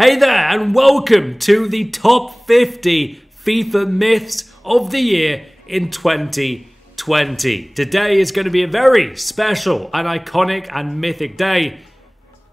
Hey there, and welcome to the top 50 FIFA myths of the year in 2020. Today is going to be a very special and iconic and mythic day,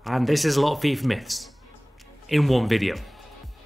and this is a lot of FIFA myths in one video.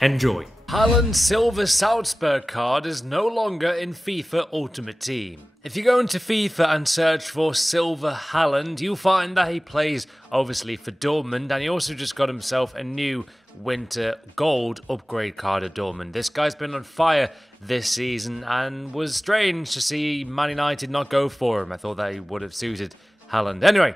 Enjoy. Haaland's Silver Salzburg card is no longer in FIFA Ultimate Team. If you go into FIFA and search for Silver Haaland, you'll find that he plays obviously for Dortmund and he also just got himself a new winter gold upgrade card at Dortmund. This guy's been on fire this season and was strange to see Man United not go for him. I thought he would have suited Haaland. Anyway,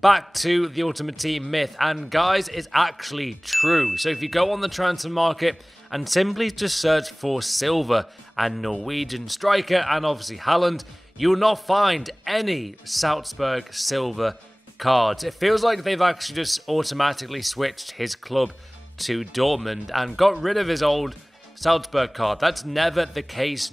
back to the Ultimate Team myth and guys, it's actually true. So if you go on the transfer market and simply just search for Silver and Norwegian striker and obviously Haaland, you will not find any Salzburg silver cards. It feels like they've actually just automatically switched his club to Dortmund and got rid of his old Salzburg card. That's never the case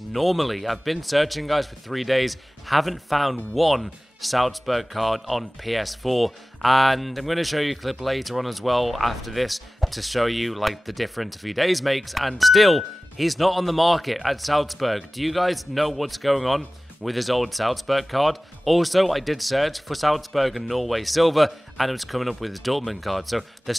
normally. I've been searching, guys, for three days, haven't found one Salzburg card on PS4. And I'm going to show you a clip later on as well after this to show you like the difference a few days makes. And still, he's not on the market at Salzburg. Do you guys know what's going on? with his old Salzburg card. Also, I did search for Salzburg and Norway Silver, and it was coming up with his Dortmund card. So there's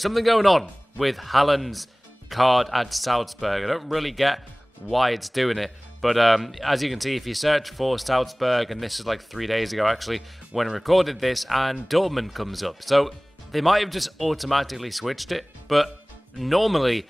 something going on with Haaland's card at Salzburg. I don't really get why it's doing it. But um, as you can see, if you search for Salzburg, and this is like three days ago actually when I recorded this, and Dortmund comes up. So they might have just automatically switched it, but normally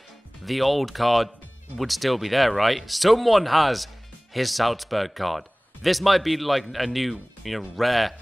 the old card would still be there, right? Someone has his Salzburg card. This might be like a new, you know, rare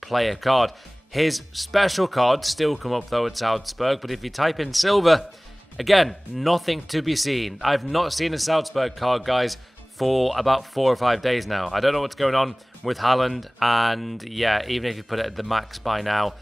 player card. His special cards still come up though at Salzburg, but if you type in silver, again, nothing to be seen. I've not seen a Salzburg card, guys, for about four or five days now. I don't know what's going on with Haaland, and yeah, even if you put it at the max by now,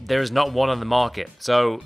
there is not one on the market. So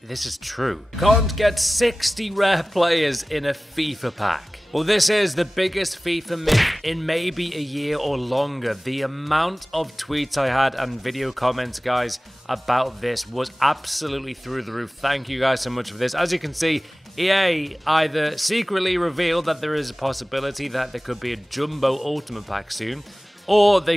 this is true. Can't get 60 rare players in a FIFA pack. Well, this is the biggest FIFA myth in maybe a year or longer. The amount of tweets I had and video comments, guys, about this was absolutely through the roof. Thank you guys so much for this. As you can see, EA either secretly revealed that there is a possibility that there could be a Jumbo Ultimate Pack soon, or they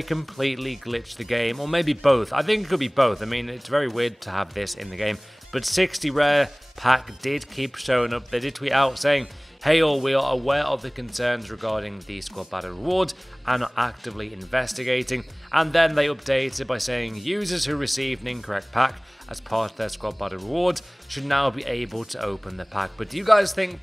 completely glitched the game, or maybe both. I think it could be both. I mean, it's very weird to have this in the game, but 60 rare pack did keep showing up. They did tweet out saying, Hey all, we are aware of the concerns regarding the squad battle rewards and are actively investigating. And then they updated by saying users who received an incorrect pack as part of their squad battle rewards should now be able to open the pack. But do you guys think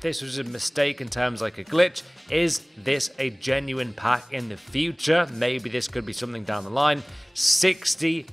this was a mistake in terms like a glitch? Is this a genuine pack in the future? Maybe this could be something down the line. 60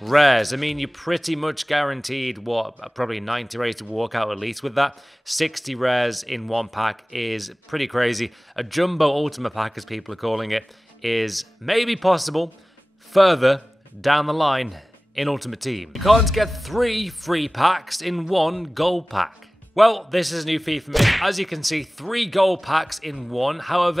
rares. I mean, you're pretty much guaranteed what probably 90 rares to walk out at least with that. 60 rares in one pack is pretty crazy. A jumbo ultimate pack, as people are calling it, is maybe possible further down the line in Ultimate Team. You can't get three free packs in one gold pack. Well, this is a new FIFA myth. As you can see, three gold packs in one. However,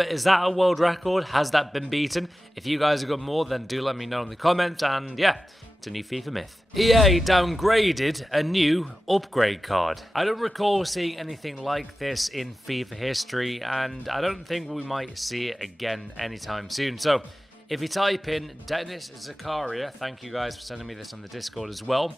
is that a world record? Has that been beaten? If you guys have got more, then do let me know in the comments. And yeah, it's a new FIFA myth. EA downgraded a new upgrade card. I don't recall seeing anything like this in FIFA history, and I don't think we might see it again anytime soon. So, if you type in Denis Zakaria, thank you guys for sending me this on the Discord as well.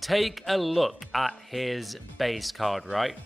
Take a look at his base card, right?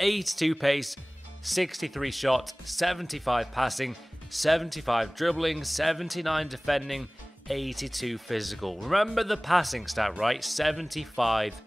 82 pace, 63 shot, 75 passing, 75 dribbling, 79 defending, 82 physical. Remember the passing stat, right? 75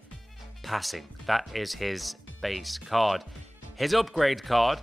passing. That is his base card. His upgrade card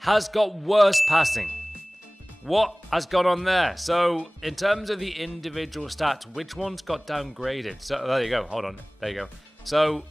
has got worse passing. What has gone on there? So, in terms of the individual stats, which ones got downgraded? So, there you go. Hold on. There you go. So,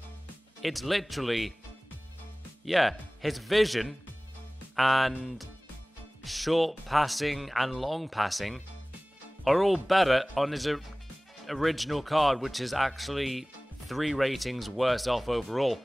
it's literally, yeah, his vision and short passing and long passing are all better on his original card, which is actually three ratings worse off overall.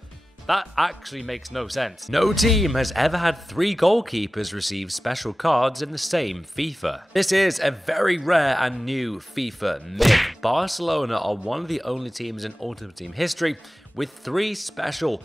That actually makes no sense. No team has ever had three goalkeepers receive special cards in the same FIFA. This is a very rare and new FIFA myth. Barcelona are one of the only teams in Ultimate Team history with three special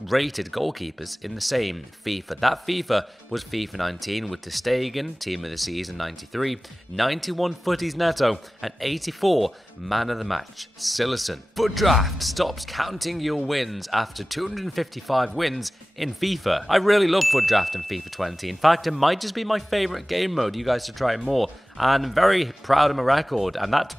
rated goalkeepers in the same FIFA. That FIFA was FIFA 19 with Ter Stegen, Team of the Season 93, 91 Futties Neto, and 84 Man of the Match Cillessen. FUT Draft stops counting your wins after 255 wins in FIFA. I really love FUT Draft in FIFA 20. In fact, it might just be my favourite game mode. You guys should try more. And I'm very proud of my record, and that's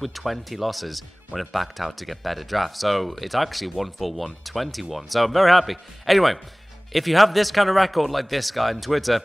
with 20 losses when it backed out to get better drafts. So it's actually 1 for 121. So I'm very happy. Anyway, if you have this kind of record like this guy on Twitter,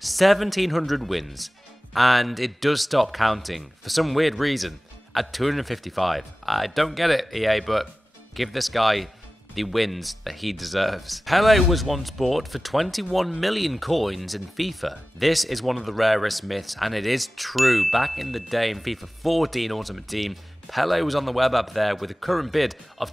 1700 wins, and it does stop counting for some weird reason at 255. I don't get it, EA, but give this guy the wins that he deserves. Pele was once bought for 21 million coins in FIFA. This is one of the rarest myths, and it is true. Back in the day in FIFA 14 Ultimate Team, Pele was on the web app there with a current bid of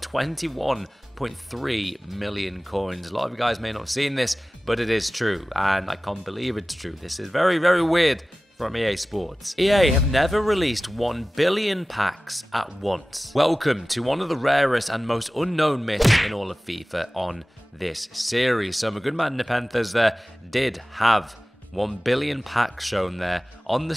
21.3 million coins. A lot of you guys may not have seen this, but it is true, and I can't believe it's true. This is very, very weird from EA Sports. EA have never released 1 billion packs at once. Welcome to one of the rarest and most unknown myths in all of FIFA on this series. So my good man Nepenthes there did have 1 billion packs shown there on the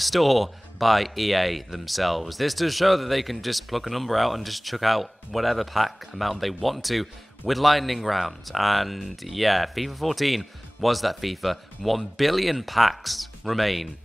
store by EA themselves. This does show that they can just pluck a number out and just chuck out whatever pack amount they want to with lightning rounds. And yeah, FIFA 14 was that FIFA. 1 billion packs remain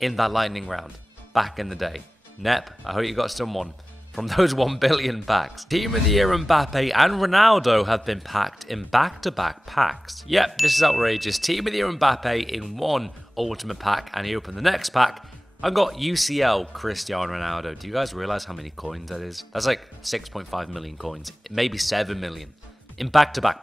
in that lightning round back in the day. Nep, I hope you got someone from those 1 billion packs. Team of the Year Mbappe and Ronaldo have been packed in back-to-back packs. Yep, this is outrageous. Team of the Year Mbappe in one ultimate pack and he opened the next pack I got UCL Cristiano Ronaldo. Do you guys realize how many coins that is? That's like 6.5 million coins, maybe 7 million in back-to-back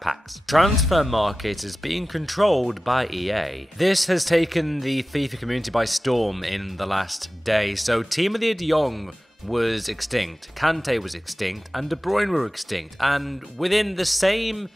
packs. Transfer market is being controlled by EA. This has taken the FIFA community by storm in the last day. So Team of the De Jong was extinct, Kante was extinct, and De Bruyne were extinct. And within the same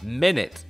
minute,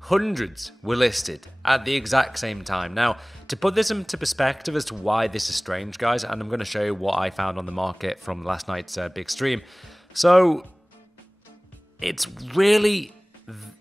hundreds were listed at the exact same time. Now, to put this into perspective as to why this is strange, guys, and I'm going to show you what I found on the market from last night's uh, big stream. So, it's really,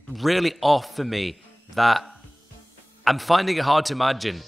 really off for me that I'm finding it hard to imagine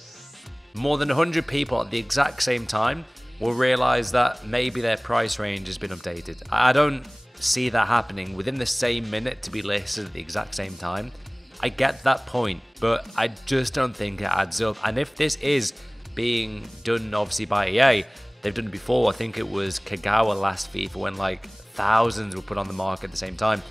more than 100 people at the exact same time will realize that maybe their price range has been updated. I don't see that happening within the same minute to be listed at the exact same time. I get that point, but I just don't think it adds up. And if this is being done obviously by EA, they've done it before. I think it was Kagawa last FIFA when like thousands were put on the market at the same time.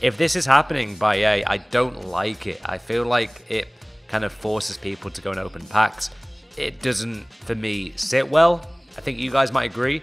If this is happening by EA, I don't like it. I feel like it kind of forces people to go and open packs. It doesn't, for me, sit well. I think you guys might agree.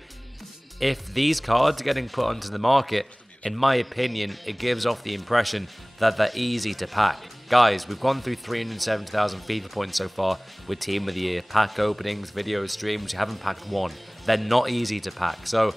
If these cards are getting put onto the market, in my opinion, it gives off the impression that they're easy to pack. Guys, we've gone through 370,000 FIFA points so far with Team of the Year, pack openings, video streams. You haven't packed one. They're not easy to pack. So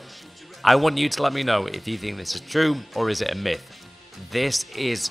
I want you to let me know if you think this is true or is it a myth. This is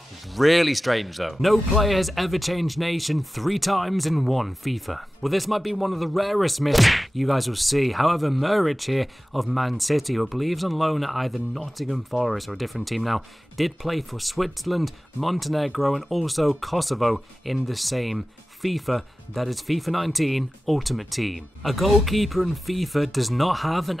Really strange though. No player has ever changed nation three times in one FIFA. Well, this might be one of the rarest myths you guys will see. However, Muric here of Man City, who believes on loan at either Nottingham Forest or a different team now, did play for Switzerland, Montenegro, and also Kosovo in the same FIFA, that is FIFA 19 Ultimate Team. A goalkeeper in FIFA does not have an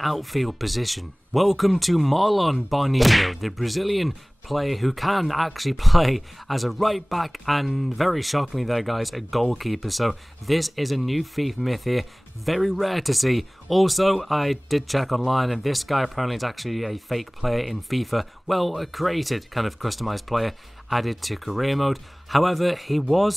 outfield position. Welcome to Marlon Barninho, the Brazilian player who can actually play as a right back and very shockingly there guys a goalkeeper. So this is a new FIFA myth here. Very rare to see. Also I did check online and this guy apparently is actually a fake player in FIFA. Well a created kind of customized player added to career mode. However he was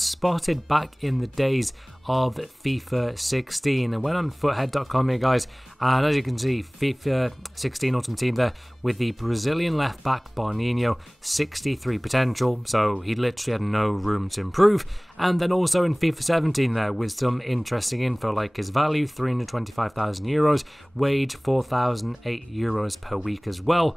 spotted back in the days of FIFA 16 and went on futhead.com here guys. And as you can see FIFA 16 Ultimate Team there with the Brazilian left back Barninho 63 potential. So he literally had no room to improve. And then also in FIFA 17 there with some interesting info like his value 325,000 euros wage 4,008 euros per week as well.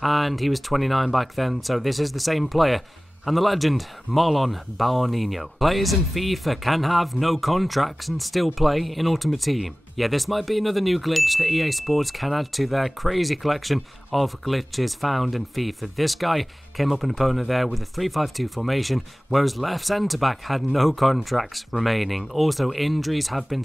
And he was 29 back then. So this is the same player and the legend Marlon Barninho. Players in FIFA can have no contracts and still play in Ultimate Team. Yeah, this might be another new glitch that EA Sports can add to their crazy collection of glitches found in FIFA. This guy came up an opponent there with a 3-5-2 formation, whereas left centre back had no contracts remaining. Also, injuries have been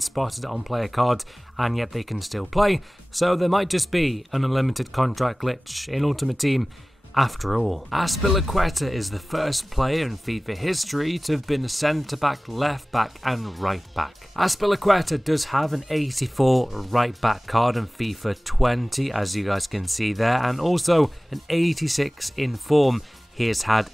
spotted on player cards, and yet they can still play, so there might just be an unlimited contract glitch in Ultimate Team after all. Azpilicueta is the first player in FIFA history to have been a centre back, left back and right back. Azpilicueta does have an 84 right back card in FIFA 20 as you guys can see there and also an 86 in form he has had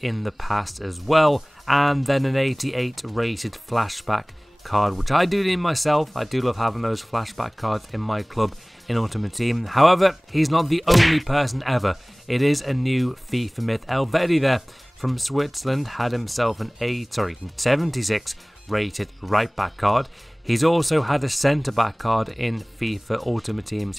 in the past as well and then an 88 rated flashback card which I do need myself. I do love having those flashback cards in my club in Ultimate Team. However, he's not the only person ever. It is a new FIFA myth. Elvedi there from Switzerland had himself an 8, sorry, 76 rated right back card. He's also had a centre back card in FIFA Ultimate Team's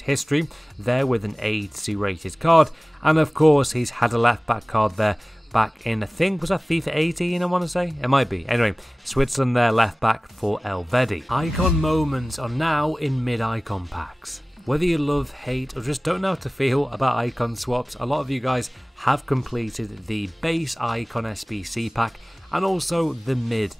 history, there with an 80 rated card. And of course, he's had a left back card there back in, I think, was that FIFA 18, I want to say? It might be. Anyway, Switzerland there left back for Elvedi. Icon moments are now in mid icon packs. Whether you love, hate, or just don't know how to feel about icon swaps, a lot of you guys have completed the base icon SBC pack and also the mid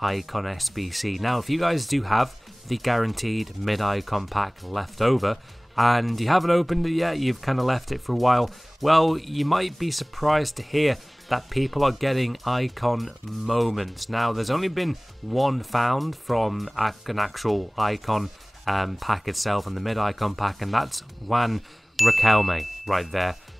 icon SBC. Now, if you guys do have the guaranteed mid icon pack left over, and you haven't opened it yet, you've kind of left it for a while, well, you might be surprised to hear that people are getting icon moments. Now, there's only been one found from an actual icon um, pack itself and the mid icon pack, and that's Juan Riquelme right there.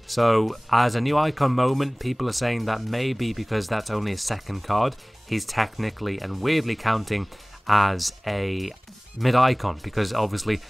So, as a new icon moment, people are saying that maybe because that's only a second card, he's technically and weirdly counting as a mid icon because obviously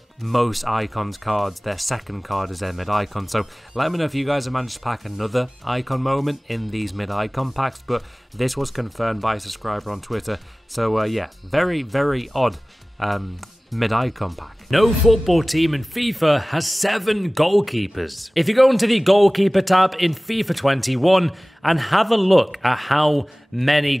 most icons cards, their second card is their mid icon. So let me know if you guys have managed to pack another icon moment in these mid icon packs. But this was confirmed by a subscriber on Twitter. So uh, yeah, very, very odd um, mid-icon pack. No football team in FIFA has seven goalkeepers. If you go into the goalkeeper tab in FIFA 21 and have a look at how many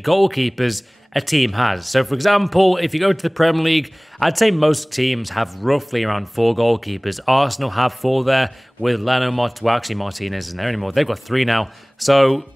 goalkeepers a team has. So, for example, if you go to the Premier League, I'd say most teams have roughly around four goalkeepers. Arsenal have four there with Leno Mart. Well, actually, Martinez isn't there anymore. They've got three now. So,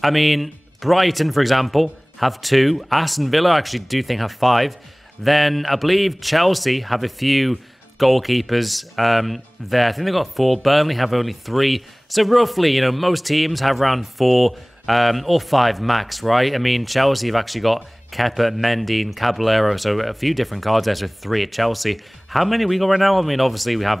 I mean, Brighton, for example, have two. Aston Villa actually do think have five. Then I believe Chelsea have a few goalkeepers um, there. I think they've got four. Burnley have only three. So roughly, you know, most teams have around four um, or five max, right? I mean, Chelsea have actually got Kepa, Mendy, and Caballero, so a few different cards there, so three at Chelsea. How many we got right now? I mean, obviously we have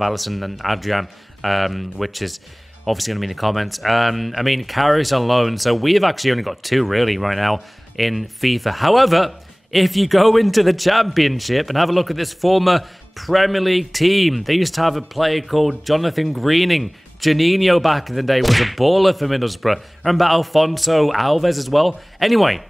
Alisson and Adrian, um, which is obviously going to be in the comments. Um, I mean, Karius on loan, so we've actually only got two really right now in FIFA. However, if you go into the championship and have a look at this former Premier League team, they used to have a player called Jonathan Greening. Juninho back in the day was a baller for Middlesbrough. Remember Alfonso Alves as well? Anyway,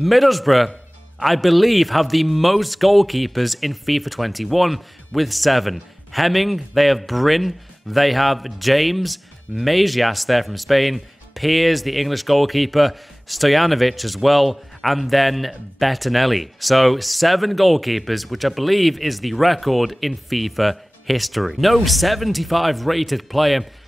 Middlesbrough, I believe, have the most goalkeepers in FIFA 21 with seven. Hemming, they have Brynn, they have James, Mejias there from Spain, Pears, the English goalkeeper, Stojanovic as well, and then Bettinelli. So seven goalkeepers, which I believe is the record in FIFA history. No 75 rated player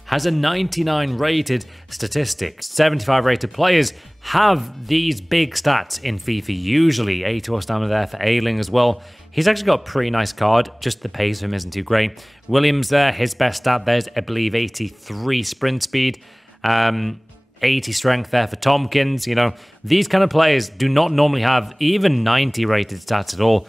has a 99 rated statistic. 75 rated players have these big stats in FIFA, usually 84 stamina there for Ailing as well. He's actually got a pretty nice card, just the pace of him isn't too great. Williams there, his best stat there's, I believe, 83 sprint speed. Um, 80 strength there for Tompkins. You know, these kind of players do not normally have even 90 rated stats at all.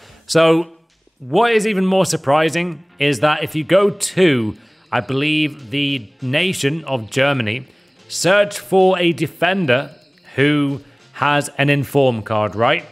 So, what is even more surprising is that if you go to, I believe, the nation of Germany, search for a defender who has an inform card, right?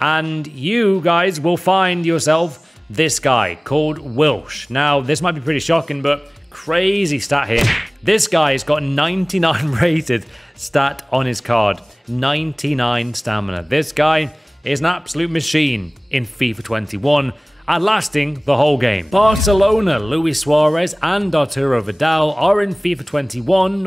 And you guys will find yourself this guy called Wilsh. Now, this might be pretty shocking, but crazy stat here. This guy has got 99 rated stat on his card 99 stamina. This guy is an absolute machine in FIFA 21. at lasting the whole game. Barcelona, Luis Suarez and Arturo Vidal are in FIFA 21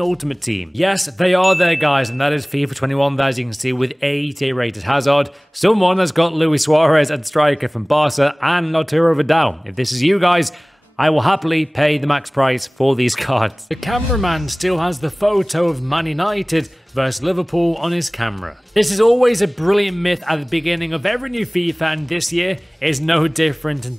Ultimate Team. Yes, they are there guys and that is FIFA 21 as you can see with 80 rated Hazard. Someone has got Luis Suarez at striker from Barca and Arturo Vidal. If this is you guys, I will happily pay the max price for these cards. The cameraman still has the photo of Man United versus Liverpool on his camera. This is always a brilliant myth at the beginning of every new FIFA and this year is no different and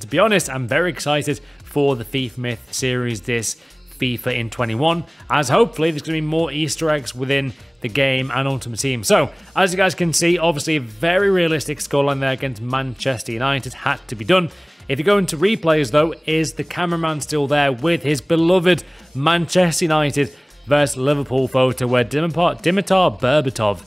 to be honest I'm very excited for the FIFA Myth series this FIFA in 21 as hopefully there's going to be more easter eggs within the game and Ultimate Team. So, as you guys can see, obviously a very realistic scoreline there against Manchester United had to be done. If you go into replays, though, is the cameraman still there with his beloved Manchester United versus Liverpool photo where Dimitar, Dimitar Berbatov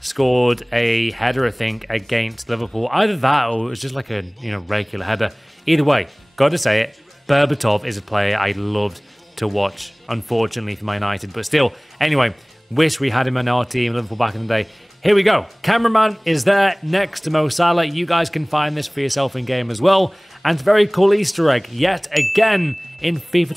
scored a header, I think, against Liverpool. Either that or it was just like a you know regular header. Either way, got to say it, Berbatov is a player I loved to watch, unfortunately for my United, but still. Anyway, wish we had him on our team, Liverpool back in the day. Here we go. Cameraman is there next to Mo Salah. You guys can find this for yourself in game as well. And very cool Easter egg yet again in FIFA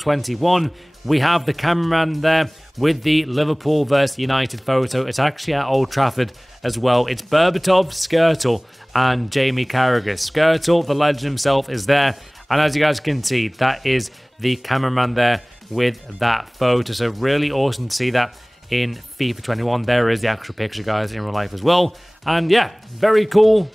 21. We have the cameraman there with the Liverpool versus United photo. It's actually at Old Trafford as well. It's Berbatov, Skrtel, and Jamie Carragher. Skrtel, the legend himself, is there. And as you guys can see, that is the cameraman there with that photo. So really awesome to see that in FIFA 21. There is the actual picture, guys, in real life as well. And yeah, very cool.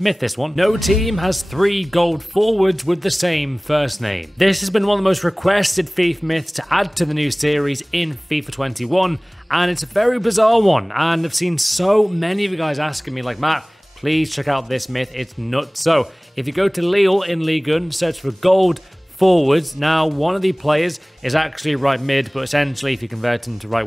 Myth this one. No team has three gold forwards with the same first name. This has been one of the most requested FIFA myths to add to the new series in FIFA 21, and it's a very bizarre one. And I've seen so many of you guys asking me, like, Matt, please check out this myth. It's nuts. So, if you go to Lille in Ligue 1, search for gold forwards. Now, one of the players is actually right mid, but essentially, if you convert him to right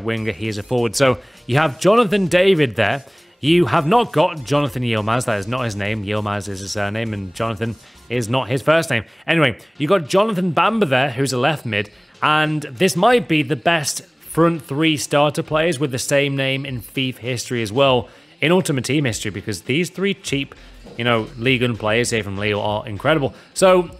winger, he is a forward. So, you have Jonathan David there. You have not got Jonathan Yilmaz. That is not his name. Yilmaz is his surname, and Jonathan is not his first name. Anyway, you got Jonathan Bamba there, who's a left mid, and this might be the best front three starter players with the same name in FIFA history as well, in Ultimate Team history, because these three cheap, you know, League 1 players here from Lille are incredible. So,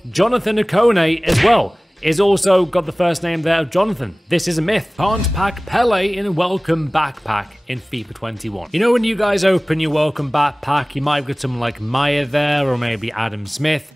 Jonathan Ikone as well is also got the first name there of Jonathan. This is a myth. Can't pack Pele in welcome backpack in FIFA 21. You know when you guys open your welcome backpack, you might get someone like Maya there or maybe Adam Smith.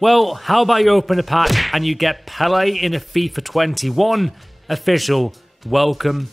Well, how about you open a pack and you get Pele in a FIFA 21 official welcome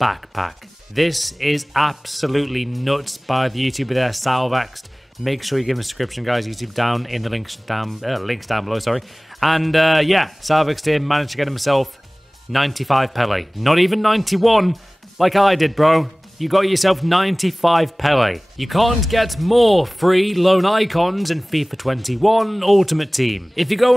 backpack. This is absolutely nuts by the YouTuber there, Salvaxed. Make sure you give him a subscription, guys. YouTube down in the links down uh, links down below. Sorry. And uh, yeah, Salvex did manage to get himself 95 Pele. Not even 91, like I did, bro. You got yourself 95 Pele. You can't get more free loan icons in FIFA 21 Ultimate Team. If you go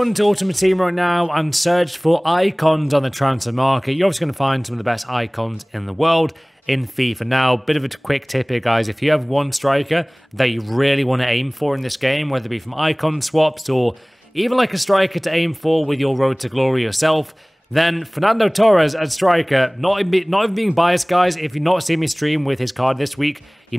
into Ultimate Team right now and search for icons on the transfer market, you're obviously going to find some of the best icons in the world in FIFA. Now, bit of a quick tip here, guys. If you have one striker that you really want to aim for in this game, whether it be from icon swaps or even like a striker to aim for with your road to glory yourself, then Fernando Torres as striker, not not even being biased, guys, if you've not seen me stream with his card this week, you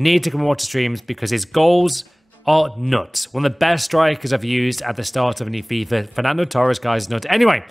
need to come watch the streams because his goals are nuts. One of the best strikers I've used at the start of a new FIFA. Fernando Torres, guys, nuts. Anyway,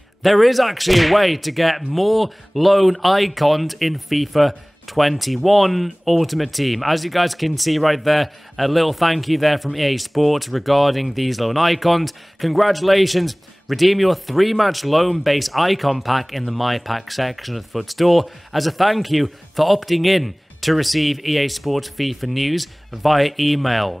there is actually a way to get more loan icons in FIFA 21 Ultimate Team. As you guys can see right there, a little thank you there from EA Sports regarding these loan icons. Congratulations. Redeem your three match loan base icon pack in the My Pack section of the FUT store as a thank you for opting in to receive EA Sports FIFA news via email.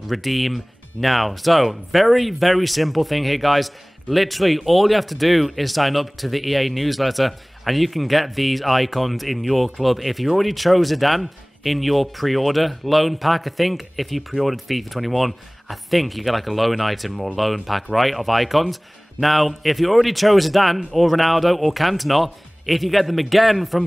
Redeem now. So, very, very simple thing here, guys. Literally, all you have to do is sign up to the EA newsletter and you can get these icons in your club. If you already chose Zidane in your pre-order loan pack, I think if you pre-ordered FIFA 21, I think you get like a loan item or loan pack, right, of icons. Now, if you already chose Zidane or Ronaldo or Cantona, if you get them again from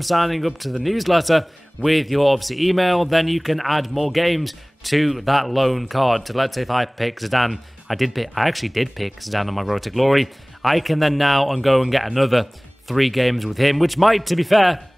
signing up to the newsletter with your obviously email, then you can add more games to that loan card. So let's say if I pick Zidane, I did pick, I actually did pick Zidane on my road to glory. I can then now and go and get another three games with him, which might, to be fair,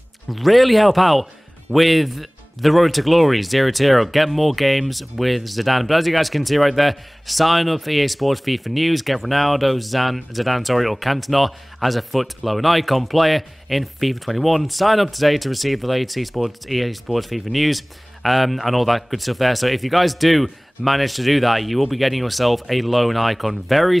really help out with the road to glory, zero to hero. Get more games with Zidane. But as you guys can see right there, sign up for EA Sports FIFA News. Get Ronaldo, Zidane, Zidane sorry, or Cantona as a FUT loan icon player in FIFA 21. Sign up today to receive the latest EA Sports, EA Sports FIFA News um, and all that good stuff there. So if you guys do manage to do that, you will be getting yourself a loan icon. Very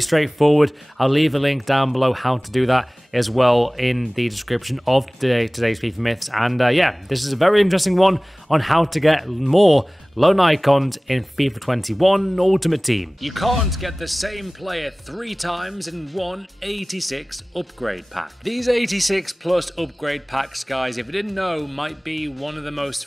straightforward. I'll leave a link down below how to do that as well in the description of today, today's FIFA Myths. And uh, yeah, this is a very interesting one on how to get more loan icons in FIFA 21 Ultimate Team. You can't get the same player three times in one 86 upgrade pack. These 86 plus upgrade packs, guys, if you didn't know, might be one of the most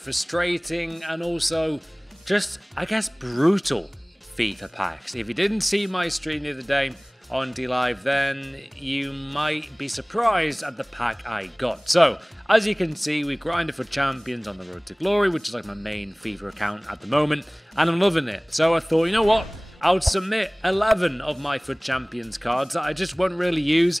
frustrating and also just, I guess, brutal FIFA packs. If you didn't see my stream the other day on DLive, then you might be surprised at the pack I got. So, as you can see, we grinded for champions on the Road to Glory, which is like my main FIFA account at the moment, and I'm loving it. So I thought, you know what? I'll submit 11 of my FUT Champions cards that I just won't really use.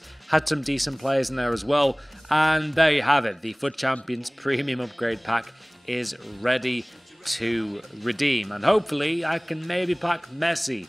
Had some decent players in there as well. And there you have it. The FUT Champions Premium Upgrade Pack is ready to redeem. And hopefully I can maybe pack Messi,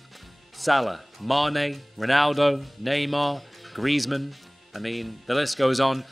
Salah, Mane, Ronaldo, Neymar, Griezmann. I mean, the list goes on.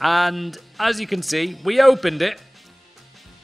And as you can see, we opened it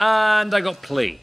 and I got Plea,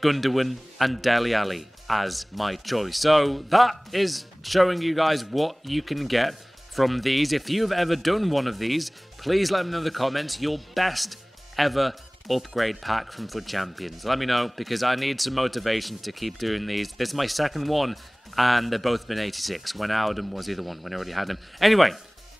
Gundogan and Dele Alli as my choice. So that is showing you guys what you can get from these. If you've ever done one of these, please let me know in the comments your best ever upgrade pack from FUT Champions. Let me know because I need some motivation to keep doing these. This is my second one and they've both been 86 when Alden was either one when I already had them. Anyway,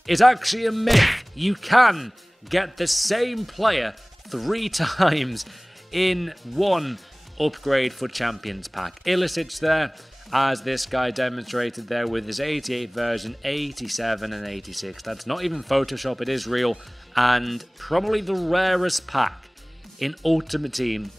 it's actually a myth. You can get the same player three times in one upgrade FUT Champions pack. Ilicic there, as this guy demonstrated there with his 88 version, 87 and 86. That's not even Photoshop, it is real, and probably the rarest pack in Ultimate Team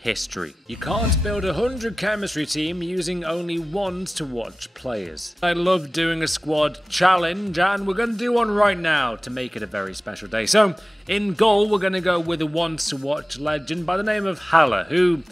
history. You can't build a 100 chemistry team using only ones to watch players. I love doing a squad challenge and we're going to do one right now to make it a very special day. So in goal we're going to go with a once to watch legend by the name of Haller who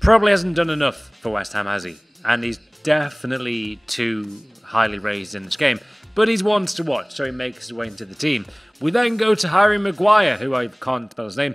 probably hasn't done enough for West Ham has he? And he's definitely too highly raised in this game. But he's one to watch so he makes his way into the team. We then go to Harry Maguire who I can't spell his name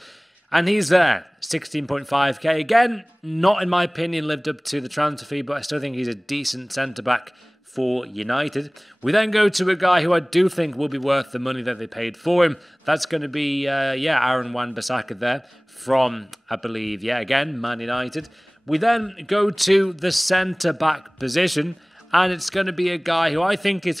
and he's there, 16.5k. Again, not in my opinion lived up to the transfer fee, but I still think he's a decent centre back for United. We then go to a guy who I do think will be worth the money that they paid for him. That's going to be, uh, yeah, Aaron Wan-Bissaka there from, I believe, yeah, again, Man United. We then go to the centre back position, and it's going to be a guy who I think is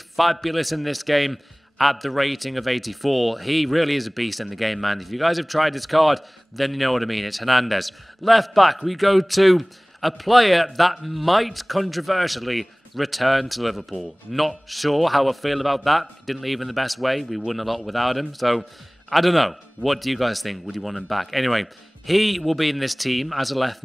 fabulous in this game at the rating of 84. He really is a beast in the game, man. If you guys have tried his card, then you know what I mean. It's Hernandez. Left back, we go to a player that might controversially return to Liverpool. Not sure how I feel about that. Didn't leave in the best way. We won a lot without him. So I don't know. What do you guys think? Would you want him back? Anyway, he will be in this team as a left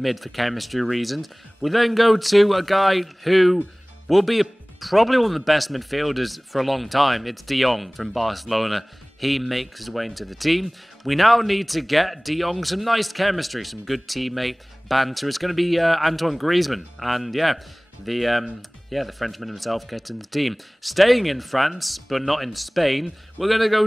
mid for chemistry reasons. We then go to a guy who will be a probably one of the best midfielders for a long time. It's De Jong from Barcelona. He makes his way into the team. We now need to get De Jong some nice chemistry, some good teammate banter. It's going to be uh, Antoine Griezmann, and yeah, the um, yeah the Frenchman himself gets in the team. Staying in France, but not in Spain, we're going to go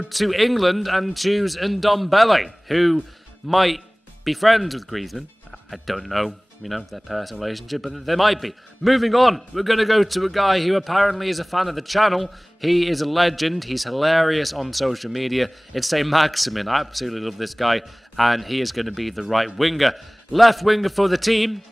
to England and choose Ndombele, who might be friends with Griezmann. I don't know you know, their personal relationship, but there might be. Moving on, we're going to go to a guy who apparently is a fan of the channel. He is a legend. He's hilarious on social media. It's a Maximin. I absolutely love this guy, and he is going to be the right winger. Left winger for the team.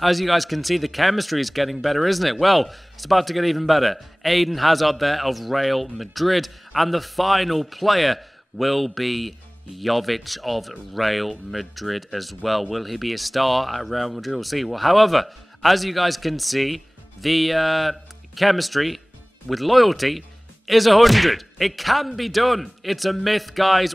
As you guys can see, the chemistry is getting better, isn't it? Well, it's about to get even better. Eden Hazard there of Real Madrid, and the final player will be Jovic of Real Madrid as well. Will he be a star at Real Madrid? We'll see. Well, however, as you guys can see, the uh, chemistry with loyalty is 100. It can be done. It's a myth, guys.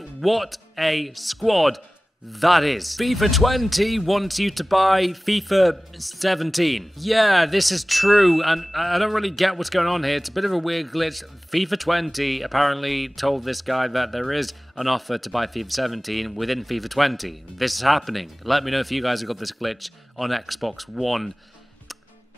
What a squad that is. FIFA 20 wants you to buy FIFA 17. Yeah, this is true, and I don't really get what's going on here. It's a bit of a weird glitch. FIFA 20 apparently told this guy that there is an offer to buy FIFA 17 within FIFA 20. This is happening. Let me know if you guys have got this glitch on Xbox One.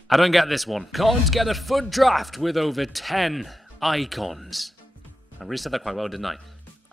I don't get this one. Can't get a FUT draft with over 10 icons. I really said that quite well, didn't I?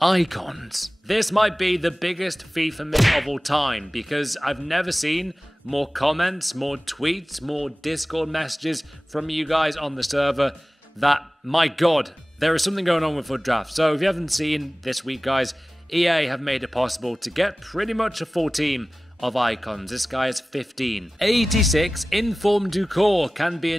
Icons. This might be the biggest FIFA myth of all time because I've never seen more comments, more tweets, more Discord messages from you guys on the server that, my god, there is something going on with FUT Draft. So if you haven't seen this week, guys, EA have made it possible to get pretty much a full team of icons. This guy is 15. 86, Inform Doucouré can be a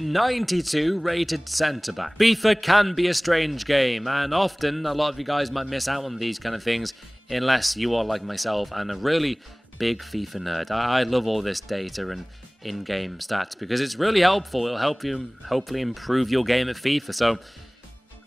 92 rated centre back. FIFA can be a strange game, and often a lot of you guys might miss out on these kind of things unless you are like myself and a really big FIFA nerd. I, I love all this data and in-game stats because it's really helpful. It'll help you hopefully improve your game at FIFA. So,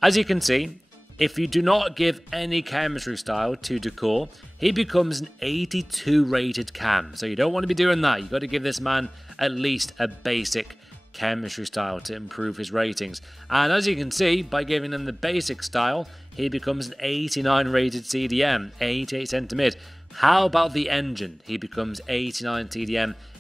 as you can see, if you do not give any chemistry style to Doucouré, he becomes an 82 rated cam. So you don't want to be doing that. You've got to give this man at least a basic chemistry style to improve his ratings. And as you can see, by giving him the basic style, he becomes an 89 rated CDM, 88 centre mid. How about the engine? He becomes 89 TDM,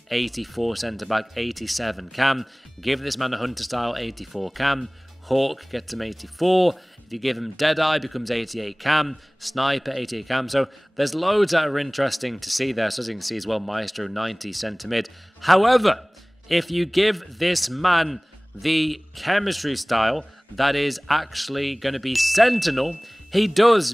84 centre back, 87 cam. Give this man a hunter style, 84 cam. Hawk gets him 84. If you give him Deadeye, becomes 88 cam. Sniper, 88 cam. So there's loads that are interesting to see there. So as you can see as well, Maestro, 90 centre mid. However, if you give this man the chemistry style that is actually going to be Sentinel, he does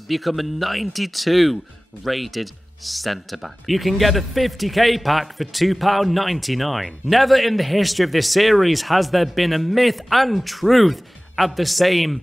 become a 92 rated centre back. You can get a 50k pack for £2.99. Never in the history of this series has there been a myth and truth at the same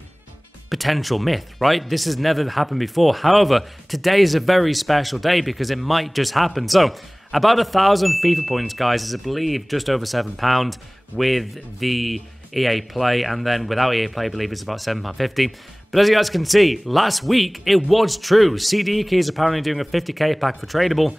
potential myth, right? This has never happened before. However, today is a very special day because it might just happen. So, about a thousand FIFA points, guys, is I believe just over seven pound with the EA Play, and then without EA Play, I believe it's about seven pound fifty. But as you guys can see, last week it was true. CD Key is apparently doing a 50k pack for tradable,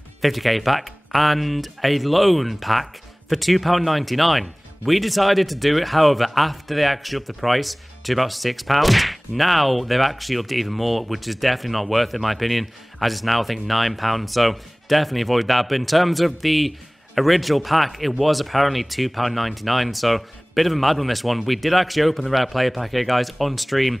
50k pack, and a loan pack for £2.99. We decided to do it, however, after they actually upped the price to about £6. Now they've actually upped it even more, which is definitely not worth it, in my opinion, as it's now, I think, £9. So definitely avoid that. But in terms of the original pack, it was apparently £2.99. So bit of a mad one, this one. We did actually open the rare player pack here, guys, on stream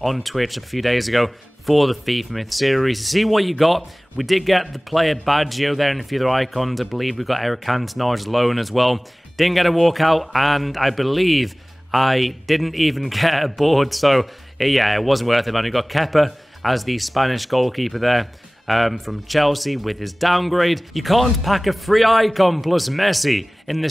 on Twitch a few days ago for the FIFA Myth series. To see what you got, we did get the player Baggio there and a few other icons. I believe we got Eric Cantona's loan as well. Didn't get a walkout, and I believe I didn't even get a board, so yeah, it wasn't worth it, man. We got Kepa as the Spanish goalkeeper there. Um, from Chelsea with his downgrade. You can't pack a free icon plus Messi in the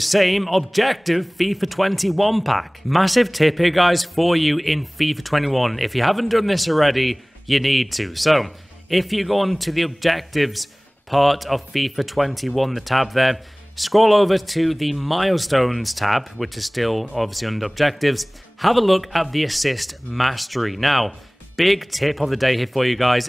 same objective FIFA 21 pack. Massive tip here, guys, for you in FIFA 21. If you haven't done this already, you need to. So, if you go on to the objectives part of FIFA 21, the tab there, Scroll over to the milestones tab, which is still obviously under objectives. Have a look at the assist mastery. Now, big tip of the day here for you guys.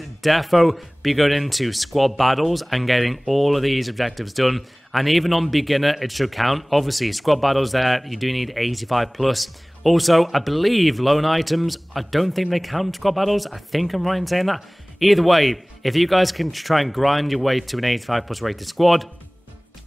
Defo be going into squad battles and getting all of these objectives done. And even on beginner, it should count. Obviously, squad battles there, you do need 85 plus. Also, I believe loan items, I don't think they count squad battles. I think I'm right in saying that. Either way, if you guys can try and grind your way to an 85 plus rated squad,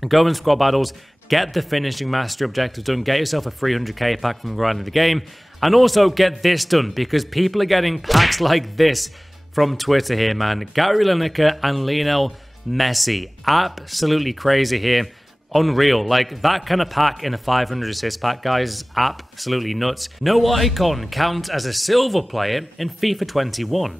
Go in squad battles, get the finishing mastery objectives done, get yourself a 300k pack from grinding the game, and also get this done because people are getting packs like this from Twitter here, man. Gary Lineker and Lionel Messi. Absolutely crazy here unreal. Like that kind of pack in a 500 assist pack, guys, absolutely nuts. No icon counts as a silver player in FIFA 21.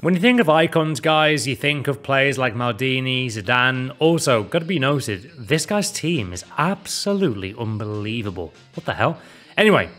When you think of icons, guys, you think of players like Maldini, Zidane. Also, gotta be noted, this guy's team is absolutely unbelievable. What the hell? Anyway,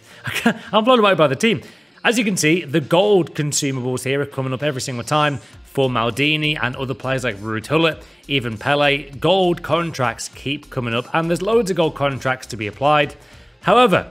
I'm blown away by the team. As you can see, the gold consumables here are coming up every single time for Maldini and other players like Ruud even Pele. Gold contracts keep coming up, and there's loads of gold contracts to be applied. However,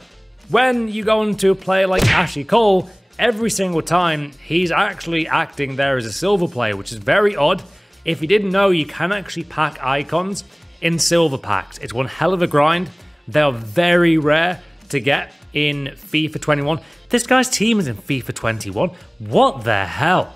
when you go into a player like Ashley Cole, every single time he's actually acting there as a silver player, which is very odd. If you didn't know, you can actually pack icons in silver packs. It's one hell of a grind. They are very rare to get in FIFA 21. This guy's team is in FIFA 21. What the hell?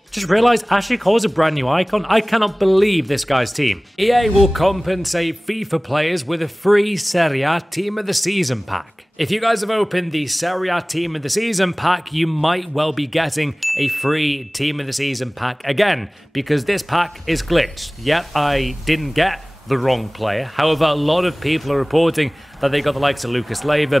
Just realised Ashley Cole's a brand new icon. I cannot believe this guy's team. EA will compensate FIFA players with a free Serie A Team of the Season pack. If you guys have opened the Serie A Team of the Season pack, you might well be getting a free Team of the Season pack again, because this pack is glitched. Yet I didn't get the wrong player. However, a lot of people are reporting that they got the likes of Lucas Leiva,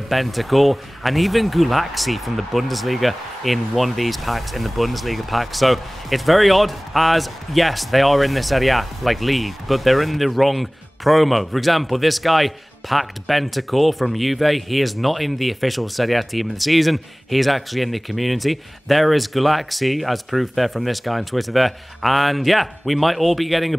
Bentancur, and even Gulacsi from the Bundesliga in one of these packs in the Bundesliga pack. So it's very odd as, yes, they are in the Serie A, like league, but they're in the wrong promo. For example, this guy packed Bentancur from Juve. He is not in the official Serie A team of the season. He's actually in the community. There is Gulacsi, as proof there from this guy on Twitter there. And yeah, we might all be getting a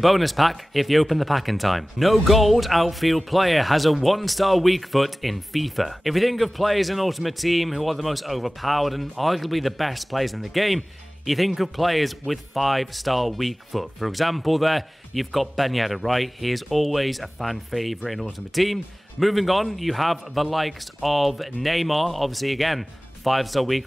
bonus pack if you open the pack in time. No gold outfield player has a one-star weak foot in FIFA. If you think of players in Ultimate Team who are the most overpowered and arguably the best players in the game, you think of players with five star weak foot. For example, there you've got Ben Yedder, right? He is always a fan favourite in Ultimate Team. Moving on, you have the likes of Neymar, obviously, again, five star weak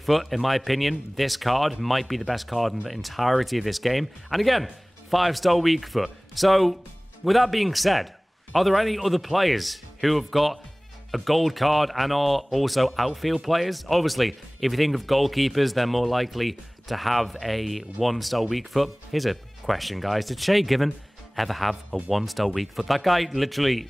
foot. In my opinion, this card might be the best card in the entirety of this game. And again, five star weak foot. So, with that being said, are there any other players who have got a gold card and are also outfield players? Obviously, if you think of goalkeepers, they're more likely to have a one star weak foot. Here's a question, guys. Did Shay Given ever have a one star weak foot? That guy literally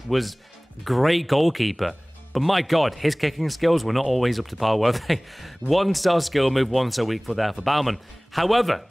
was great goalkeeper. But my God, his kicking skills were not always up to par, were they? one star skill move once a week for there for Baumann. However,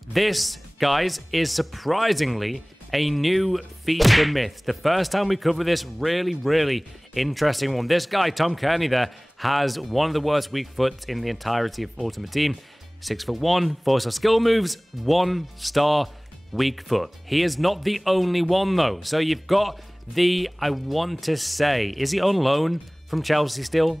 this, guys, is surprisingly a new FIFA myth. The first time we cover this really, really interesting one. This guy, Tom Kearney, there, has one of the worst weak foots in the entirety of Ultimate Team. Six foot one, four star skill moves, one star weak foot. He is not the only one though. So you've got the, I want to say, is he on loan from Chelsea still,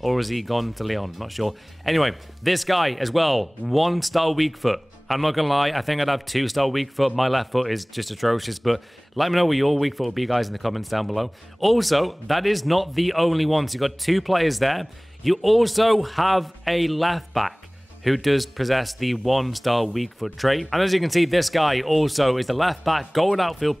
or has he gone to Lyon? Not sure. Anyway, this guy as well, one star weak foot. I'm not gonna lie, I think I'd have two star weak foot. My left foot is just atrocious, but let me know what your weak foot would be, guys, in the comments down below. Also, that is not the only one. So you've got two players there. You also have a left back who does possess the one star weak foot trait. And as you can see, this guy also is the left back gold outfield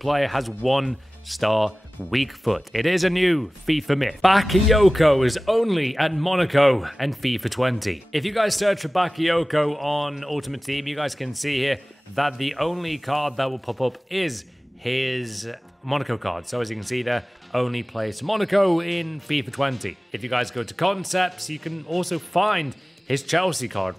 player, has one star weak foot. It is a new FIFA myth. Bakayoko is only at Monaco and FIFA 20. If you guys search for Bakayoko on Ultimate Team, you guys can see here that the only card that will pop up is his Monaco card. So as you can see there, only plays Monaco in FIFA 20. If you guys go to concepts, you can also find his Chelsea card,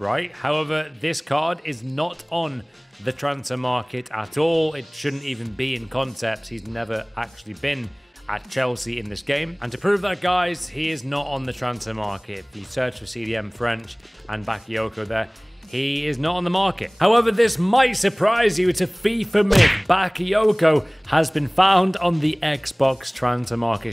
right? However, this card is not on the transfer market at all. It shouldn't even be in concepts. He's never actually been at Chelsea in this game. And to prove that, guys, he is not on the transfer market. You search for CDM French and Bakayoko there, he is not on the market. However, this might surprise you. It's a FIFA myth. Bakayoko has been found on the Xbox transfer market.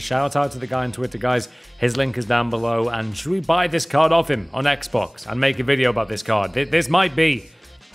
Shout out to the guy on Twitter, guys. His link is down below. And should we buy this card off him on Xbox and make a video about this card? This might be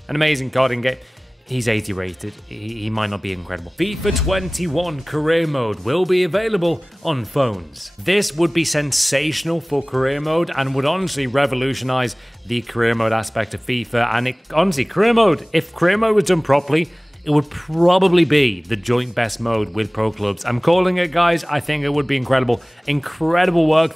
an amazing card in game. He's 80 rated. He, he, might not be incredible. FIFA 21 career mode will be available on phones. This would be sensational for career mode and would honestly revolutionize the career mode aspect of FIFA. And it, honestly, career mode, if career mode was done properly, it would probably be the joint best mode with pro clubs. I'm calling it, guys. I think it would be incredible. Incredible work,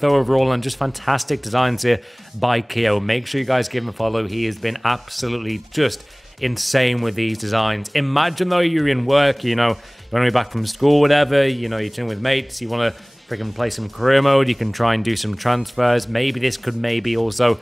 though, overall, and just fantastic designs here by Keo. Make sure you guys give him a follow. He has been absolutely just insane with these designs. Imagine though you're in work, you know, you want to be back from school, whatever, you know, you're chilling with mates, you want to freaking play some career mode, you can try and do some transfers. Maybe this could maybe also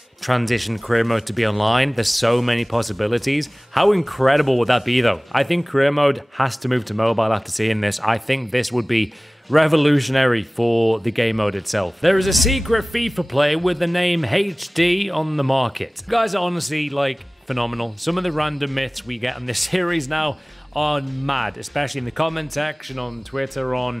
transition career mode to be online. There's so many possibilities. How incredible would that be though? I think career mode has to move to mobile after seeing this. I think this would be revolutionary for the game mode itself. There is a secret FIFA player with the name HD on the market. You guys are honestly like phenomenal. Some of the random myths we get in this series now are mad, especially in the comment section on Twitter, on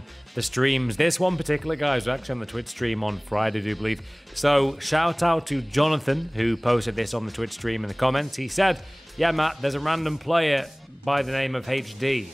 the streams. This one particular guy was actually on the Twitch stream on Friday, I do believe. So shout out to Jonathan who posted this on the Twitch stream in the comments. He said, "Yeah, Matt, there's a random player by the name of HD,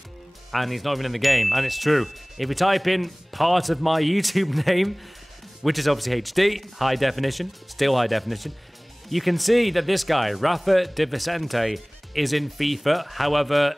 and he's not even in the game, and it's true. If we type in part of my YouTube name, which is obviously HD, high definition, still high definition, you can see that this guy, Rafa De Vicente, is in FIFA. However,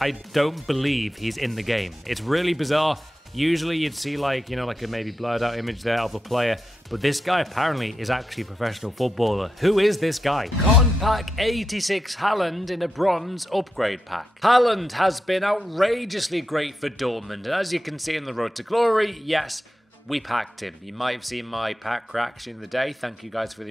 I don't believe he's in the game. It's really bizarre. Usually you'd see like, you know, like a maybe blurred out image there of a player, but this guy apparently is actually a professional footballer. Who is this guy? Con Pack 86 Haaland in a bronze upgrade pack. Haaland has been outrageously great for Dortmund, and as you can see in the road to glory, yes, we packed him. You might have seen my pack cracks in the day. Thank you guys for the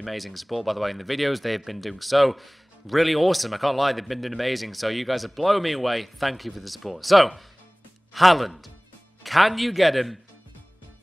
amazing support, by the way, in the videos. They've been doing so really awesome. I can't lie, they've been doing amazing. So you guys have blown me away. Thank you for the support. So, Haaland, can you get him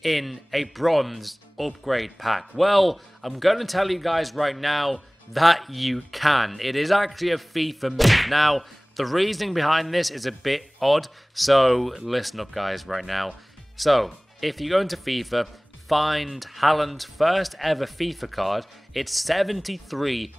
in a bronze upgrade pack? Well, I'm going to tell you guys right now that you can. It is actually a FIFA myth. Now, the reasoning behind this is a bit odd, so listen up, guys, right now. So, if you go into FIFA, find Haaland's first ever FIFA card. It's 73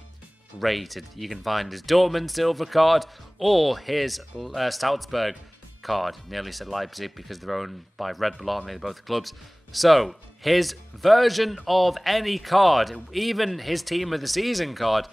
rated. You can find his Dortmund silver card or his uh, Salzburg card. Nearly said Leipzig because they're owned by Red Bull, aren't they? Both clubs. So his version of any card, even his team of the season card,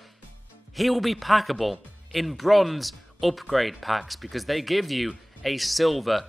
he will be packable in bronze upgrade packs because they give you a silver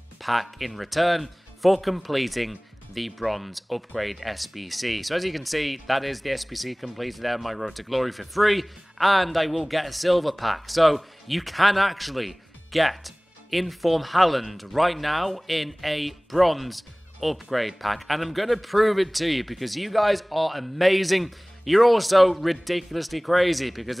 pack in return for completing the bronze upgrade SBC. So as you can see, that is the SBC completed there, my road to glory for free, and I will get a silver pack. So you can actually get Inform Haaland right now in a bronze upgrade pack, and I'm going to prove it to you because you guys are amazing. You're also ridiculously crazy because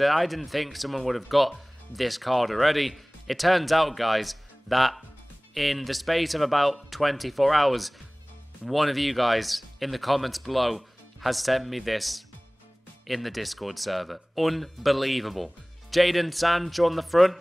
I didn't think someone would have got this card already. It turns out, guys, that in the space of about 24 hours, one of you guys in the comments below has sent me this in the Discord server. Unbelievable. Jadon Sancho on the front,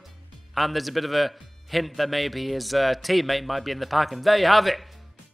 and there's a bit of a hint that maybe his uh, teammate might be in the pack, and there you have it.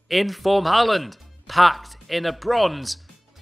Inform Haaland, packed in a bronze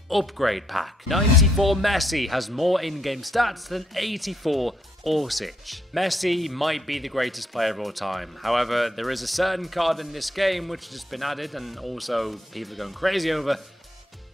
upgrade pack. 94 Messi has more in-game stats than 84 Orsic. Messi might be the greatest player of all time. However, there is a certain card in this game which has just been added and also people are going crazy over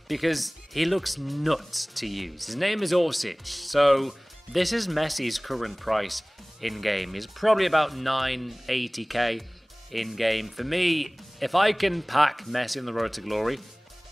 because he looks nuts to use. His name is Orsic, so this is Messi's current price in game. He's probably about 980k in game. For me, if I can pack Messi on the road to glory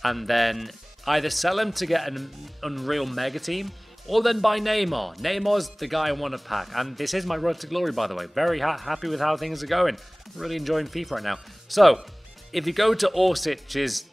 and then either sell him to get an Unreal Mega Team or then buy Neymar. Neymar's the guy I want to pack. And this is my road to glory, by the way. Very ha happy with how things are going. Really enjoying FIFA right now. So, if you go to Orsic's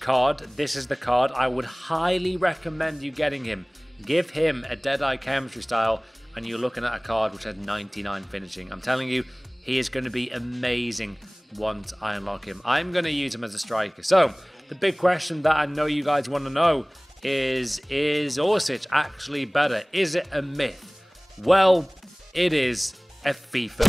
card, this is the card. I would highly recommend you getting him. Give him a Deadeye Chemistry style, and you're looking at a card which has 99 finishing. I'm telling you, he is going to be amazing once I unlock him. I'm going to use him as a striker. So, the big question that I know you guys want to know is is Orsic actually better? Is it a myth? Well, it is a FIFA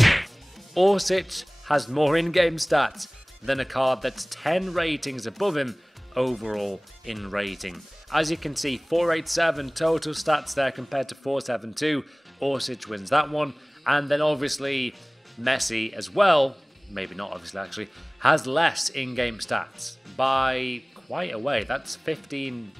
myth. Orsic has more in-game stats than a card that's 10 ratings above him overall in rating. As you can see, 487 total stats there compared to 472. Orsic wins that one. And then obviously Messi as well, maybe not obviously actually, has less in-game stats by quite a way. That's 15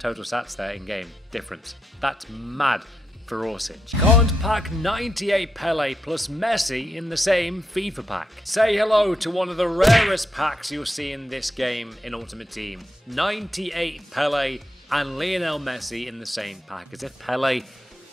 total stats there in game difference. That's mad for Orsic. Can't pack 98 Pele plus Messi in the same FIFA pack. Say hello to one of the rarest packs you'll see in this game in Ultimate Team. 98 Pele and Lionel Messi in the same pack. As if Pele,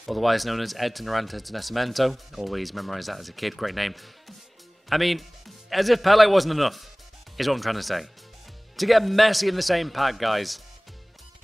otherwise known as Edson Arantes Nascimento, always memorized that as a kid, great name. I mean, as if Pele wasn't enough, is what I'm trying to say. To get Messi in the same pack, guys,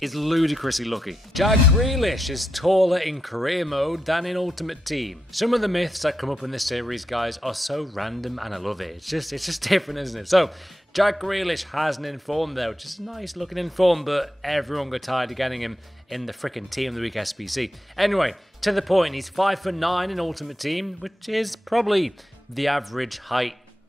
is ludicrously lucky. Jack Grealish is taller in career mode than in Ultimate Team. Some of the myths that come up in this series, guys, are so random and I love it. It's just, it's just different, isn't it? So, Jack Grealish has an inform there, which is nice looking inform, but everyone got tired of getting him in the freaking Team of the Week SBC. Anyway, to the point, he's 5 foot 9 in Ultimate Team, which is probably the average height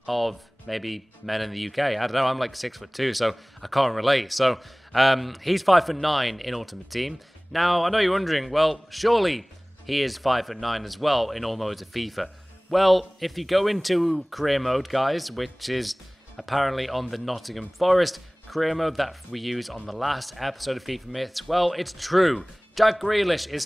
of maybe men in the UK. I don't know. I'm like six foot two, so I can't relate. So um, he's five foot nine in Ultimate Team. Now I know you're wondering. Well, surely he is five foot nine as well in all modes of FIFA. Well, if you go into career mode, guys, which is apparently on the Nottingham Forest career mode that we used on the last episode of FIFA Myths, well, it's true. Jack Grealish is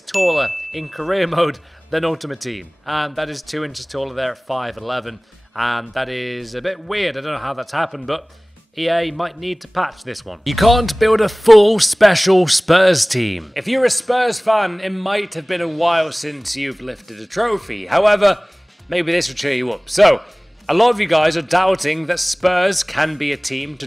taller in career mode than Ultimate Team, and that is two inches taller there at 5'11", and that is a bit weird. I don't know how that's happened, but EA might need to patch this one. You can't build a full special Spurs team. If you're a Spurs fan, it might have been a while since you've lifted a trophy. However, maybe this will cheer you up. So, a lot of you guys are doubting that Spurs can be a team to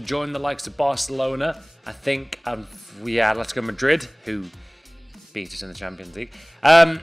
join the likes of Barcelona. I think, um, yeah, let's go Madrid, who beat us in the Champions League. Um,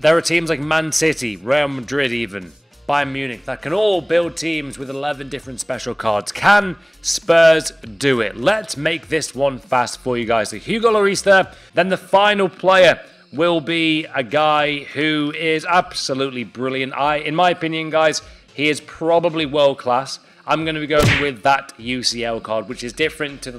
there are teams like Man City, Real Madrid, even Bayern Munich that can all build teams with 11 different special cards. Can Spurs do it? Let's make this one fast for you guys. So Hugo Lloris there. Then the final player will be a guy who is absolutely brilliant. I, in my opinion, guys, he is probably world class. I'm going to be going with that UCL card, which is different to the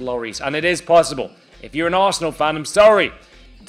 Lloris, and it is possible. If you're an Arsenal fan, I'm sorry.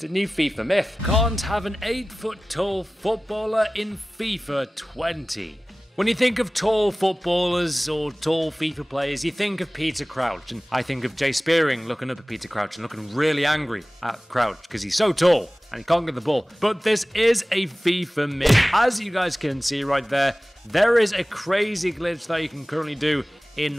A new FIFA myth. Can't have an 8 foot tall footballer in FIFA 20. When you think of tall footballers or tall FIFA players, you think of Peter Crouch, and I think of Jay Spearing looking up at Peter Crouch and looking really angry at Crouch because he's so tall and he can't get the ball. But this is a FIFA myth. As you guys can see right there, there is a crazy glitch that you can currently do in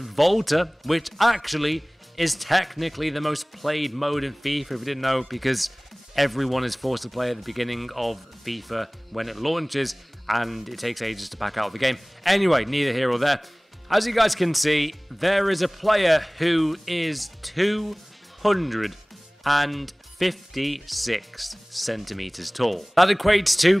Volta, which actually is technically the most played mode in FIFA, if you didn't know, because everyone is forced to play at the beginning of FIFA when it launches, and it takes ages to pack out the game. Anyway, neither here or there. As you guys can see, there is a player who is 256 centimeters tall. That equates to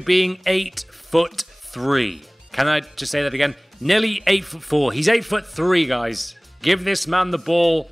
being 8 foot 3. Can I just say that again? Nearly 8 foot 4. He's 8 foot 3, guys. Give this man the ball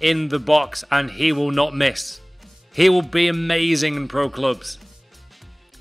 in the box and he will not miss. He will be amazing in pro clubs.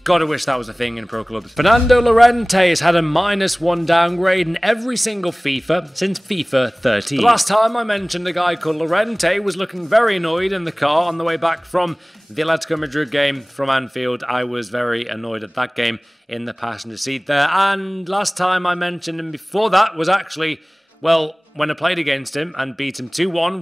Gotta wish that was a thing in pro clubs. Fernando Llorente has had a minus one downgrade in every single FIFA since FIFA 13. The last time I mentioned a guy called Llorente was looking very annoyed in the car on the way back from the Atletico Madrid game from Anfield. I was very annoyed at that game in the passenger seat there. And last time I mentioned him before that was actually, well, when I played against him and beat him 2 1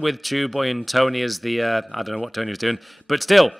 with Boy and Tony as the, uh, I don't know what Tony was doing, but still,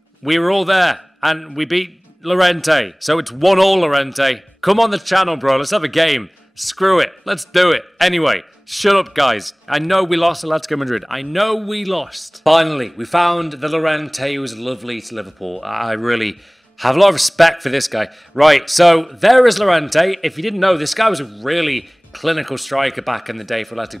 we were all there and we beat Llorente. So it's 1 all Llorente. Come on the channel, bro. Let's have a game. Screw it. Let's do it. Anyway, shut up, guys. I know we lost Atletico Madrid. I know we lost. Finally, we found the Llorente who was lovely to Liverpool. I really have a lot of respect for this guy. Right, so there is Llorente. If you didn't know, this guy was a really clinical striker back in the day for Athletic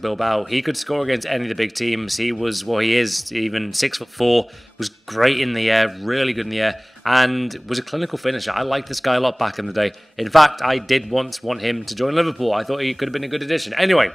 Bilbao. He could score against any of the big teams. He was well, he is even six foot four. Was great in the air, really good in the air, and was a clinical finisher. I liked this guy a lot back in the day. In fact, I did once want him to join Liverpool. I thought he could have been a good addition. Anyway,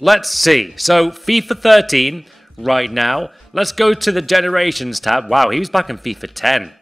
let's see. So FIFA 13 right now. Let's go to the generations tab. Wow, he was back in FIFA 10.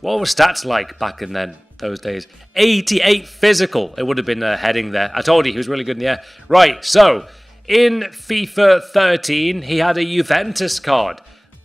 What were stats like back in then? Those days. 88 physical. It would have been a heading there. I told you he was really good in the air. Right, so in FIFA 13, he had a Juventus card.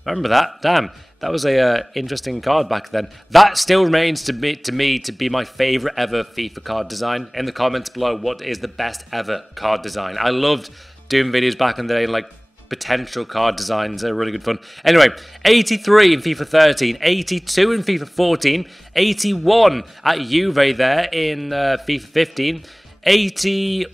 Remember that? Damn, that was a uh, interesting card back then. That still remains to me to me to be my favorite ever FIFA card design. In the comments below, what is the best ever card design? I loved doing videos back in the day, like potential card designs. They're really good fun. Anyway, 83 in FIFA 13, 82 in FIFA 14, 81 at Juve there in uh, FIFA 15, 80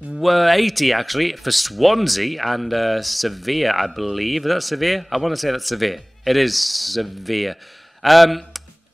were 80 actually for Swansea and uh, I believe. Is that Sevilla? I want to say that's Sevilla. It is Sevilla. Um,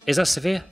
is that Sevilla?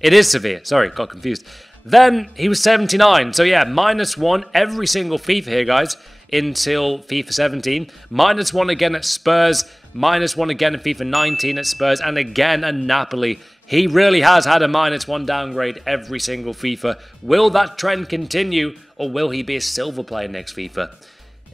It is Sevilla. Sorry, got confused. Then he was 79. So yeah, minus one every single FIFA here, guys until FIFA 17. Minus one again at Spurs, minus one again in FIFA 19 at Spurs, and again at Napoli. He really has had a minus one downgrade every single FIFA. Will that trend continue, or will he be a silver player next FIFA?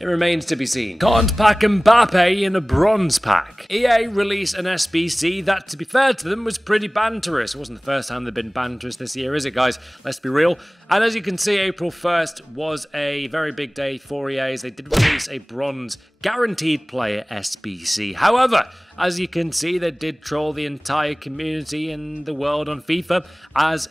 It remains to be seen. Can't pack Mbappe in a bronze pack. EA released an SBC that, to be fair to them, was pretty banterous. It wasn't the first time they've been banterous this year, is it, guys? Let's be real. And as you can see, April 1st was a very big day for EA as they did release a bronze guaranteed player SBC. However, as you can see, they did troll the entire community in the world on FIFA as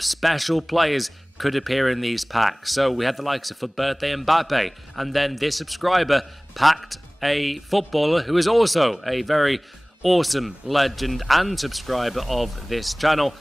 special players could appear in these packs. So we had the likes of FUT Birthday and Mbappe, and then this subscriber packed a footballer who is also a very awesome legend and subscriber of this channel.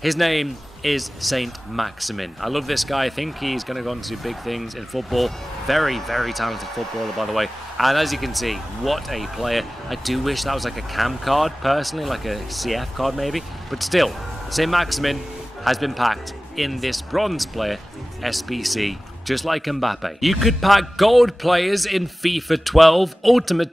His name is Saint Maximin. I love this guy. I think he's going to go on to big things in football. Very, very talented footballer, by the way. And as you can see, what a player. I do wish that was like a cam card, personally, like a CF card maybe. But still, Saint Maximin has been packed in this bronze player SBC just like Mbappe. You could pack gold players in FIFA 12 Ultimate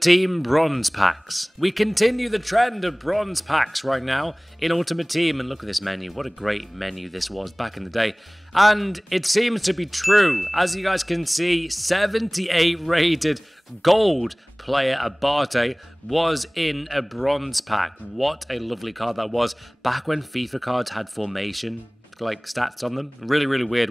Team bronze packs. We continue the trend of bronze packs right now in Ultimate Team, and look at this menu. What a great menu this was back in the day. And it seems to be true. As you guys can see, 78 rated gold player Abate was in a bronze pack. What a lovely card that was. Back when FIFA cards had formation, like stats on them. Really, really weird,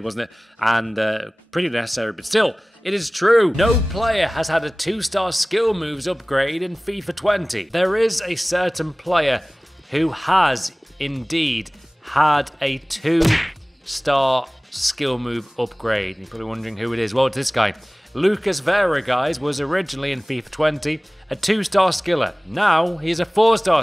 wasn't it? And uh, pretty necessary, but still, it is true. No player has had a two-star skill moves upgrade in FIFA 20. There is a certain player who has indeed had a two-star skill move upgrade. You're probably wondering who it is. Well, it's this guy. Lucas Vera, guys, was originally in FIFA 20 a two-star skiller. Now he's a four-star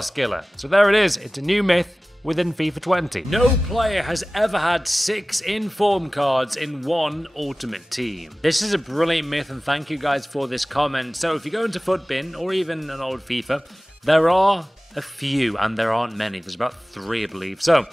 skiller. So there it is. It's a new myth within FIFA 20. No player has ever had six inform cards in one Ultimate Team. This is a brilliant myth and thank you guys for this comment. So if you go into Futbin or even an old FIFA, there are a few and there aren't many. There's about three, I believe. So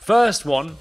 first one,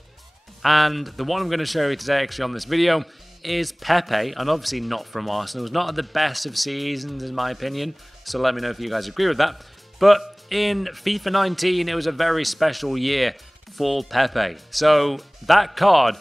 and the one I'm going to show you today actually on this video, is Pepe, and obviously not from Arsenal. It's not at the best of seasons, in my opinion. So let me know if you guys agree with that. But in FIFA 19, it was a very special year for Pepe. So that card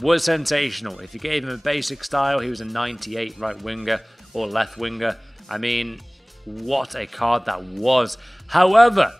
was sensational. If you gave him a basic style, he was a 98 right winger or left winger. I mean, what a card that was. However,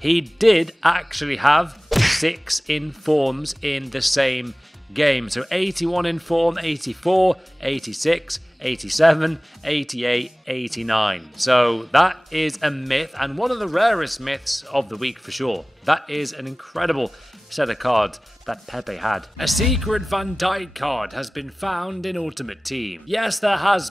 he did actually have six informs in the same game. So 81 inform, 84, 86, 87, 88, 89. So that is a myth and one of the rarest myths of the week for sure. That is an incredible set of cards that Pepe had. A secret Van Dijk card has been found in Ultimate Team. Yes, there has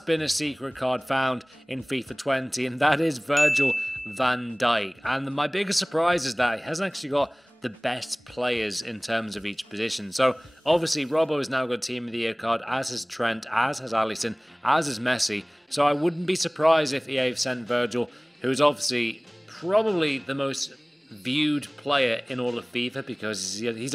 been a secret card found in FIFA 20 and that is Virgil van Dijk. And my biggest surprise is that he hasn't actually got the best players in terms of each position. So obviously Robbo has now got Team of the Year card, as has Trent, as has Alisson, as is Messi. So I wouldn't be surprised if EA have sent Virgil, who is obviously probably the most viewed player in all of FIFA because he's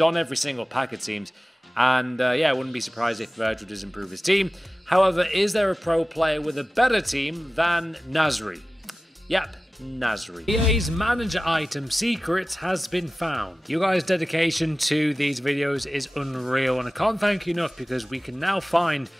on every single pack it seems. And uh, yeah, I wouldn't be surprised if Virgil does improve his team. However, is there a pro player with a better team than Nasri? Yep, Nasri. EA's manager item secrets has been found. You guys' dedication to these videos is unreal and I can't thank you enough because we can now find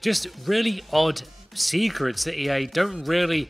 just really odd secrets that EA don't really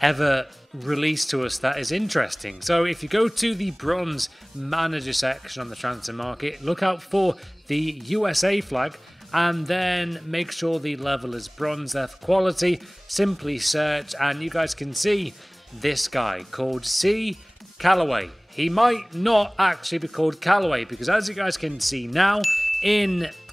ever release to us that is interesting. So if you go to the bronze manager section on the transfer market, look out for the USA flag and then make sure the level is bronze there for quality. Simply search and you guys can see this guy called C. Callaway. He might not actually be called Callaway because as you guys can see now in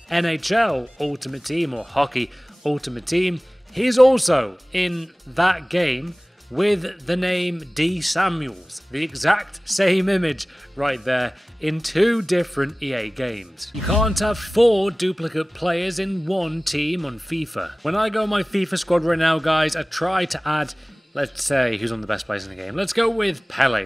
NHL Ultimate Team or Hockey Ultimate Team, he's also in that game with the name D. Samuels. The exact same image right there in two different EA games. You can't have four duplicate players in one team on FIFA. When I go on my FIFA squad right now, guys, I try to add let's say who's on the best players in the game. Let's go with Pele,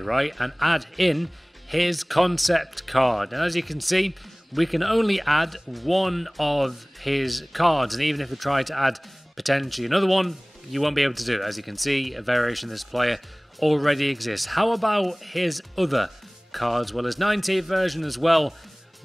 right? And add in his concept card. And as you can see, we can only add one of his cards. And even if we try to add potentially another one, you won't be able to do it. As you can see, a variation of this player already exists. How about his other cards? Well, his 98 version as well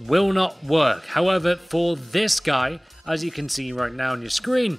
will not work. However, for this guy, as you can see right now on your screen,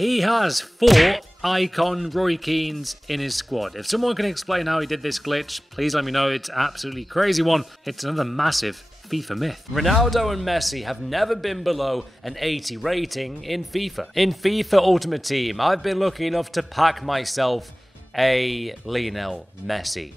he has four icon Roy Keanes in his squad. If someone can explain how he did this glitch, please let me know. It's absolutely crazy one. It's another massive FIFA myth. Ronaldo and Messi have never been below an 80 rating in FIFA. In FIFA Ultimate Team, I've been lucky enough to pack myself a Lionel Messi.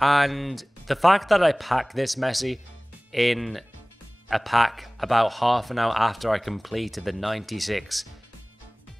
And the fact that I pack this Messi in a pack about half an hour after I completed the 96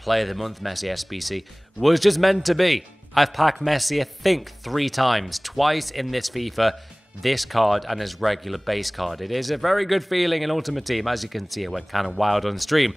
Player of the Month Messi SBC was just meant to be. I've packed Messi, I think, three times, twice in this FIFA, this card, and his regular base card. It is a very good feeling in Ultimate Team, as you can see, it went kind of wild on stream.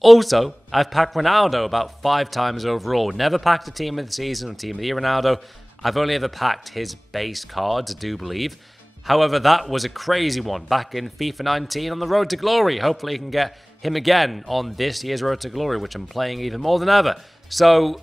Also, I've packed Ronaldo about five times overall. Never packed a team of the season or team of the year Ronaldo. I've only ever packed his base cards, I do believe. However, that was a crazy one back in FIFA 19 on the Road to Glory. Hopefully, you can get him again on this year's Road to Glory, which I'm playing even more than ever. So,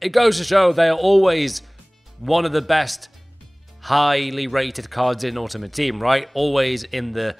it goes to show they are always one of the best highly rated cards in Ultimate Team, right? Always in the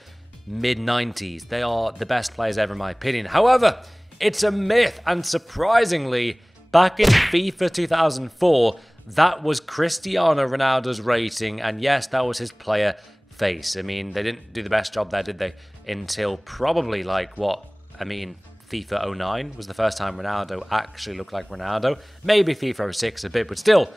mid 90s. They are the best players ever, in my opinion. However, it's a myth, and surprisingly, back in FIFA 2004, that was Cristiano Ronaldo's rating, and yes, that was his player face. I mean, they didn't do the best job there, did they? Until probably like what? I mean, FIFA 09 was the first time Ronaldo actually looked like Ronaldo. Maybe FIFA 06 a bit, but still,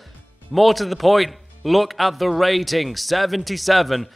more to the point, look at the rating 77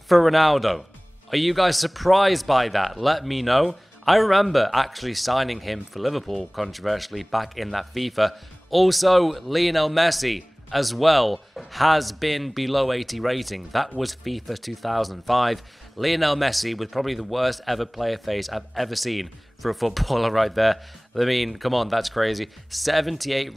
for Ronaldo. Are you guys surprised by that? Let me know. I remember actually signing him for Liverpool controversially back in that FIFA also, Lionel Messi as well has been below 80 rating. That was FIFA 2005. Lionel Messi was probably the worst ever player face I've ever seen for a footballer right there. I mean, come on, that's crazy. 78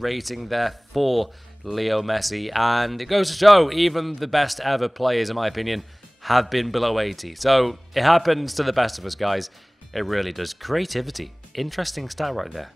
rating there for Leo Messi. And it goes to show even the best ever players, in my opinion, have been below 80. So it happens to the best of us, guys. It really does. Creativity. Interesting stat right there.